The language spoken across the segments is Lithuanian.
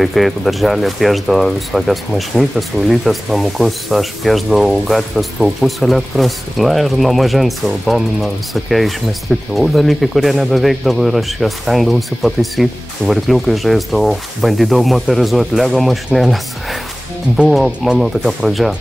vaikai darželėje pieždavo visokias mašinytės, saulytės, namukus, aš pieždavau gatvės taupus elektros. Na ir nuo mažens jau domino visokie išmesti tėvų dalykai, kurie nebeveikdavo ir aš juos stengdavausi pataisyti. Varkliukai žaisdavau, bandydavau motorizuoti lego mašinėlės. Buvo mano tokia pradžia.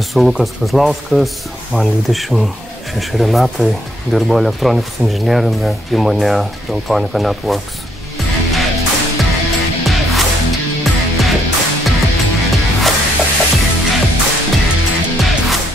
Esu Lukas Kazlauskas, man 26 metai, dirbu elektronikos inžinieriumi įmonė Teltonika Networks.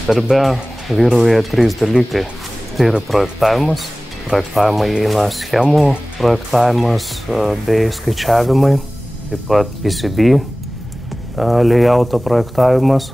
Darbe vyrauja trys dalykai. Tai yra projektavimas. Projektavimai įeina schemų projektavimas bei skaičiavimai, taip pat PCB layouto projektavimas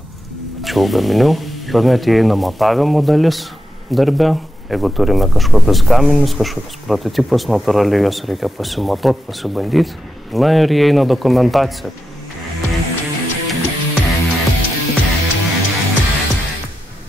pačių gaminių. Tuomet įeina matavimo dalis darbe. Jeigu turime kažkokius gaminius, kažkokius prototipus, natūraliai juos reikia pasimatuoti, pasibandyti. Na ir įeina dokumentacija.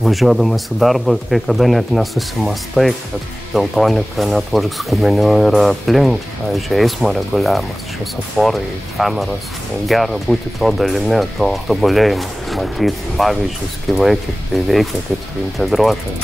Važiuodamas į darbą, kai kada net nesusimastai, kad Teltonika Networks gaminių yra aplink, pavyzdžiui, eismo reguliavimas, šviesoforai, kameros. Gera būti to dalimi, to tobulėjimo, matyti pavyzdžius gyvai, kaip tai veikia, kaip tai integruota.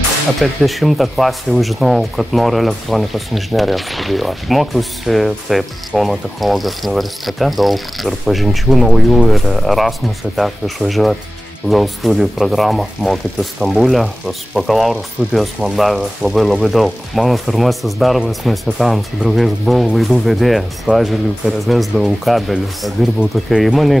Apie 10 klasę jau žinau, kad noriu elektronikos inžineriją studijuoti. Mokiausi taip Kauno technologijos universitete, daug ir pažinčių naujų ir Erasmusą teko išvažiuoti pagal studijų programą mokytis Stambulė. Tos bakalauro studijos man davė labai labai daug. Mano pirmasis darbas, mes juokavom su draugais, buvau laidų vedėjas. Pažiūrėjau, kad vesdavau kabelius. Dirbau tokia įmonė,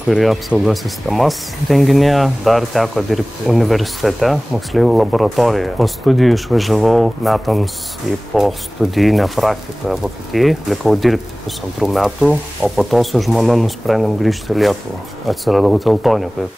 kuri apsaugos sistemas renginėje. Dar teko dirbti universitete, moksleivių laboratorijoje. Po studijų išvažiavau metams į po studijinę praktiką Vokietijai. Likau dirbti pusantrų metų, o po to su žmona nusprendėm grįžti į Lietuvą. Atsiradau Teltonikui.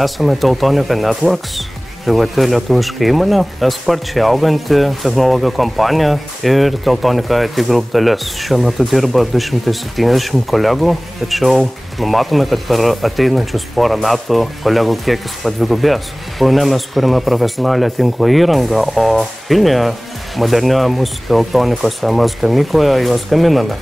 Esame Teltonika Networks, privati lietuviška įmonė, sparčiai auganti technologijų kompanija ir Teltonika IT Group dalis. Šiuo metu dirba 270 kolegų, tačiau numatome, kad per ateinančius porą metų kolegų kiekis padvigubės. Kaune mes kuriame profesionalią tinklo įrangą, o Vilniuje modernioje mūsų teltonikos MS gamykloje juos gaminame.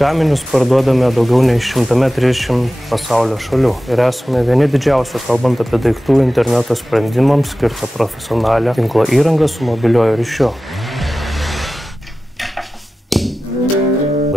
Gaminius parduodame daugiau nei 130 pasaulio šalių ir esame vieni didžiausių, kalbant apie daiktų interneto sprendimams skirtą profesionalią tinklo įrangą su mobiliojo ryšiu.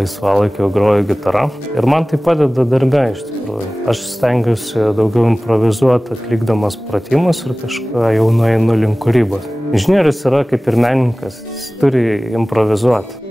laisvalaikiu groju gitara ir man tai padeda darbe iš tikrųjų. Aš stengiuosi daugiau improvizuoti, atlikdamas pratimus ir kažką jau nueinu link kūrybos. Inžinierius yra kaip ir menininkas, jis turi improvizuoti.